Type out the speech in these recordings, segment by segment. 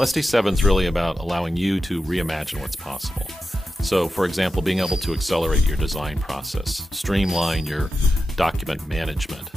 Well, ST7 is really about allowing you to reimagine what's possible. So, for example, being able to accelerate your design process, streamline your document management,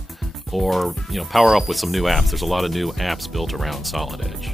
or you know, power up with some new apps. There's a lot of new apps built around Solid Edge.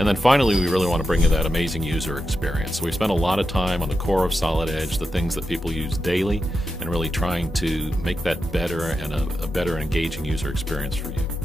And then finally, we really want to bring you that amazing user experience. So we spent a lot of time on the core of Solid Edge, the things that people use daily, and really trying to make that better and a, a better engaging user experience for you.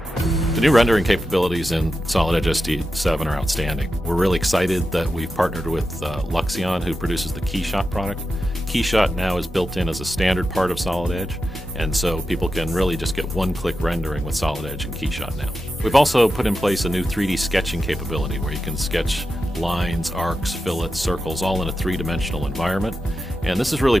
The new rendering capabilities in Solid Edge ST7 are outstanding. We're really excited that we've partnered with uh, Luxion, who produces the Keyshot product. Keyshot now is built in as a standard part of Solid Edge, and so people can really just get one click rendering with Solid Edge and Keyshot now. We've also put in place a new 3D sketching capability where you can sketch lines, arcs, fillets, circles, all in a three dimensional environment. And this is really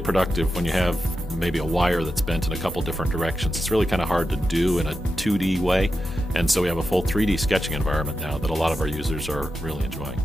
productive when you have maybe a wire that's bent in a couple different directions. It's really kind of hard to do in a 2D way, and so we have a full 3D sketching environment now that a lot of our users are really enjoying.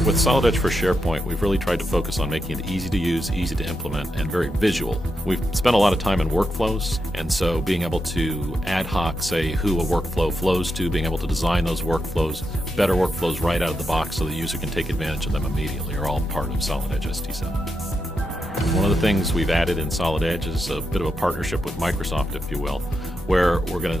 With Solid Edge for SharePoint, we've really tried to focus on making it easy to use, easy to implement, and very visual. We've spent a lot of time in workflows, and so being able to ad hoc say who a workflow flows to, being able to design those workflows, better workflows right out of the box so the user can take advantage of them immediately are all part of Solid Edge ST7. One of the things we've added in Solid Edge is a bit of a partnership with Microsoft, if you will, where we're going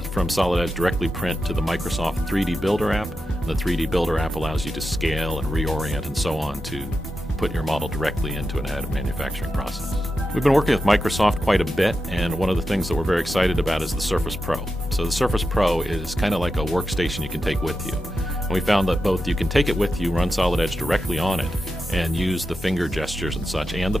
to, from Solid Edge, directly print to the Microsoft 3D Builder app. The 3D Builder app allows you to scale and reorient and so on to put your model directly into an additive manufacturing process. We've been working with Microsoft quite a bit, and one of the things that we're very excited about is the Surface Pro. So, the Surface Pro is kind of like a workstation you can take with you. And we found that both you can take it with you, run Solid Edge directly on it, and use the finger gestures and such and the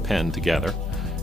pen together.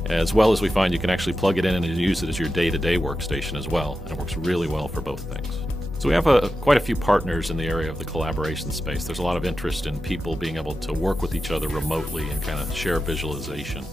As well as we find you can actually plug it in and use it as your day to day workstation as well. And it works really well for both things. So we have a, quite a few partners in the area of the collaboration space. There's a lot of interest in people being able to work with each other remotely and kind of share visualization.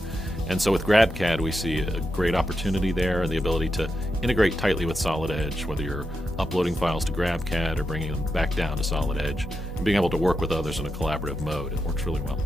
And so with GrabCAD, we see a great opportunity there and the ability to integrate tightly with Solid Edge, whether you're uploading files to GrabCAD or bringing them back down to Solid Edge, and being able to work with others in a collaborative mode. It works really well.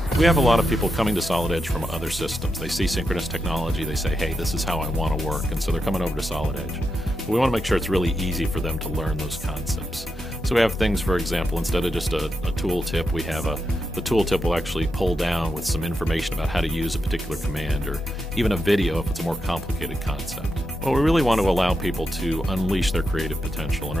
We have a lot of people coming to Solid Edge from other systems. They see synchronous technology, they say, hey, this is how I want to work, and so they're coming over to Solid Edge. But we want to make sure it's really easy for them to learn those concepts. So we have things, for example, instead of just a, a tooltip, we have a the tooltip will actually pull down with some information about how to use a particular command or even a video if it's a more complicated concept. Well, we really want to allow people to unleash their creative potential and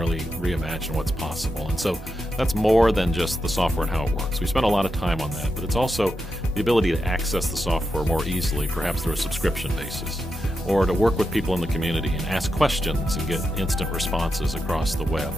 really reimagine what's possible. And so that's more than just the software and how it works. We spent a lot of time on that, but it's also the ability to access the software more easily, perhaps through a subscription basis, or to work with people in the community and ask questions and get instant responses across the web.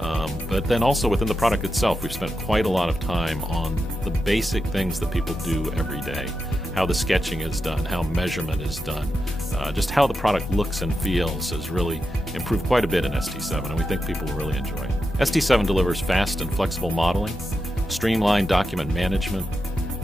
Um, but then also within the product itself, we've spent quite a lot of time on the basic things that people do every day how the sketching is done, how measurement is done, uh, just how the product looks and feels has really improved quite a bit in ST7, and we think people will really enjoy it. ST7 delivers fast and flexible modeling, streamlined document management.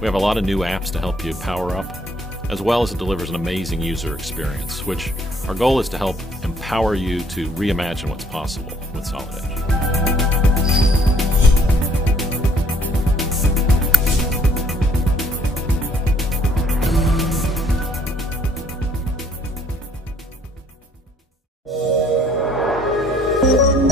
We have a lot of new apps to help you power up, as well as it delivers an amazing user experience, which our goal is to help empower you to reimagine what's possible with Solid Edge.